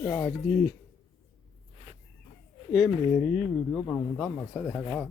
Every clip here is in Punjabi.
ਇਹ ਅੱਜ ਦੀ। ਇਹ ਮੇਰੀ ਵੀਡੀਓ ਬਣਾਉਣ ਦਾ ਮਕਸਦ ਹੈਗਾ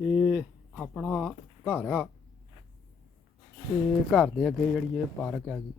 ਇਹ ਆਪਣਾ ਘਰ ਆ ਤੇ ਘਰ ਦੇ ਅੱਗੇ ਜਿਹੜੀ ਇਹ ਪਾਰਕ ਹੈਗੀ।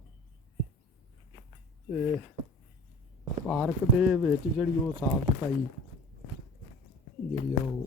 ਤੇ ਪਾਰਕ ਦੇ ਵਿੱਚ ਜਿਹੜੀ ਉਹ ਸਾਫ਼ ਸਫ਼ਾਈ ਜਿਹੜੀ ਆ ਉਹ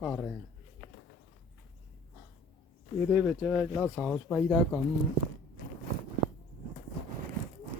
ਕਰ ਰਹੇ ਆ। ਇਹਦੇ ਵਿੱਚ ਜਿਹੜਾ ਸਾਫ਼ ਸਫ਼ਾਈ ਦਾ ਕੰਮ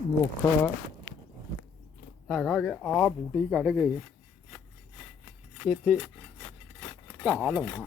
ਮੁੱਖ ਹੈਗਾ ਕਿ ਆਹ ਬੂਟੀ ਕੱਢ ਕੇ ਇੱਥੇ ਘਾਹ ਲਾਉਣਾ।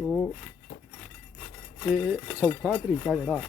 ਉਹ ਤੇ ਸੌਖਾ ਤਰੀਕਾ ਜਿਹੜਾ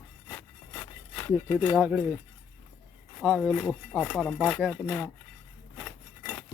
ਇੱਥੇ ਤੇ ਆ ਜਿਹੜੇ ਆ ਵੇ ਲੋ ਆਪਾਂ ਲੰਬਾ ਕਹਿ ਦਿੰਦੇ ਆ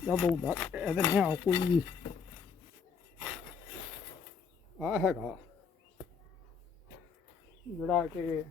ਜਾਂ ਬਹੁਤਾ ਕਹਿ ਦਿੰਦੇ ਆ ਕੋਈ ਆ ਹੈਗਾ ਜਿਹੜਾ ਕਿ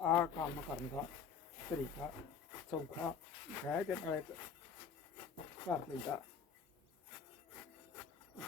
ਆ ਕੰਮ ਕਰਨ ਦਾ ਤਰੀਕਾ ਸੌਖਾ ਹੈ ਕਿ ਨਾਲੇ ਕਰ ਲਈਦਾ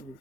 ਜੀ।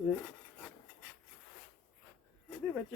ਇਹ ਇਹਦੇ ਵਿੱਚ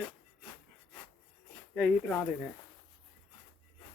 ਕਈ ਤਰ੍ਹਾਂ ਦੇ ਨੇ।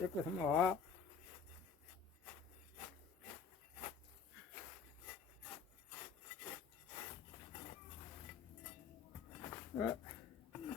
ਇੱਕ ਕਿਸਮ ਆ।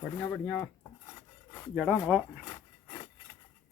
ਬੜੀਆਂ ਬੜੀਆਂ ਜੜਾਂ ਵਾਲਾ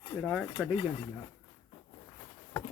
ਜਿਹੜਾ ਕੱਢੀ ਜਾਂਦੀ ਆ।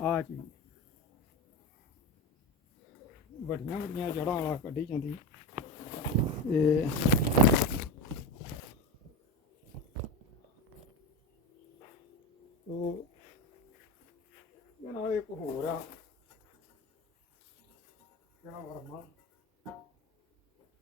ਆ ਚੀਜ਼ ਬੜੀਆਂ ਬੜੀਆਂ ਜੜਾਂ ਵਾਲਾ ਕੱਢੀ ਜਾਂਦੀ। ਇਹ ਉਹ ਇਹ ਇੱਕ ਹੋਰ ਆ। ਜਿਹੜਾ ਵਰਮਾ।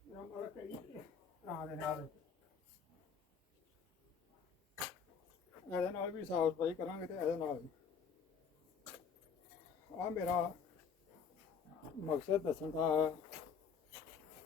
ਜਿਹੜਾ ਮਤਲਬ ਕਈ ਤਰ੍ਹਾਂ ਦੇ ਨਾਲ ਇਹਦੇ ਨਾਲ ਵੀ ਸਾਫ਼ ਸਫ਼ਾਈ ਕਰਾਂਗੇ ਤੇ ਇਹਦੇ ਨਾਲ ਵੀ। ਆ ਮੇਰਾ ਮਕਸਦ ਦੱਸਣ ਦਾ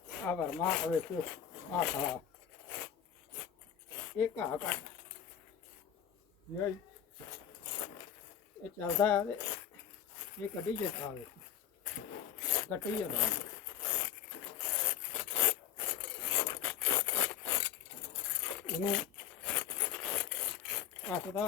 ਆ ਵਰਮਾ ਆ ਵੇਖੋ ਆ ਖਾ ਇਹ ਘਾਹ ਕੱਟ ਇਹ ਇਹ ਚੱਲਦਾ ਹੈ ਤੇ ਇਹ ਕੱਢੀ ਜਾਂਦਾ ਵੇ ਕੱਟੀ ਜਾਂਦਾ ਇਹਨੂੰ ਕੱਟਦਾ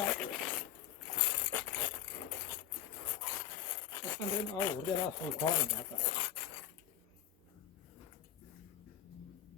ਦਾ ਦੇ ਨਾਲ ਹੋਰ ਜ਼ਿਆਦਾ ਸੌਖਾ ਹੁੰਦਾ ਤਾਂ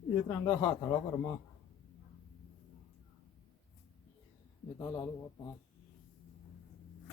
ਇਹ ਤਰ੍ਹਾਂ ਦਾ ਹੱਥ ਵਾਲਾ ਵਰਮਾ ਜਿੱਦਾਂ ਲਾ ਲਓ ਆਪਾਂ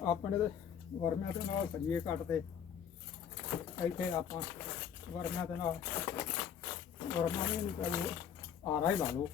ਆਪਣੇ ਦੇ ਵਰਮਿਆਂ ਦੇ ਨਾਲ ਸਰੀਏ ਕੱਟਦੇ ਇੱਥੇ ਆਪਾਂ ਵਰਮਿਆਂ ਦੇ ਨਾਲ ਵਰਮਾ ਵੀ ਨਹੀਂ ਕਰੋ ਆਰਾ ਹੀ ਲਾ ਲਓ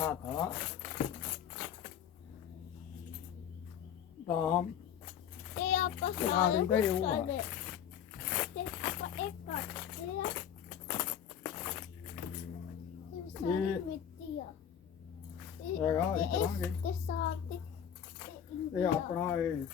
ਹੱਥ ਵਾਲਾ ਤਾਂ ਤੇ ਆਪਾਂ ਸਾਰਾ ਕੁਝ। ਕਰਦੇ ਤੇ ਆਪਾਂ ਇੱਕ ਕੱਟਦੇ ਆ ਸਾਰੀ ਇਹ ਮਿੱਟੀ ਆ ਹੈਗਾ, ਇਹ ਕਰਾਂਗੇ। ਤੇ ਸਾਫ਼ ਤੇ ਇਹ। ਆਪਣਾ ਇਹ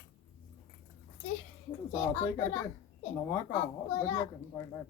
ਤੇ ਸਾਫ਼ ਹੀ ਕਰਕੇ ਨਵਾਂ ਘਾਹ ਵਧੀਆ ਇੱਕ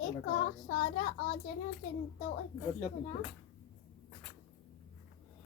ਲਗਾਇਆ ਆ ਸਾਰਾ ਆ ਜਾਣਾ ਤਿੰਨ ਤੋਂ ਇੱਕ ਵਧੀਆ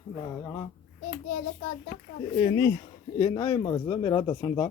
ਜਾਣਾ ਇਹ ਦਿਲ ਕਰਦਾ ਤੇ ਕਰ ਇਹ ਨਹੀਂ ਇਹ ਨਾ ਇਹ ਮਕਸਦ ਮੇਰਾ ਦੱਸਣ ਦਾ।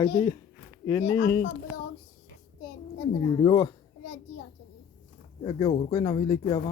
ਅੱਜ ਦੀ ਇੰਨੀ ਹੀ ਆਪਾਂ ਬਲੌਗਸ ਤੇ ਵੀਡੀਓ ਰੱਜੀ ਆ ਚਲੀ। ਅੱਗੇ ਹੋਰ ਕੋਈ ਨਵੀਂ ਲੈ ਕੇ ਆਵਾਂ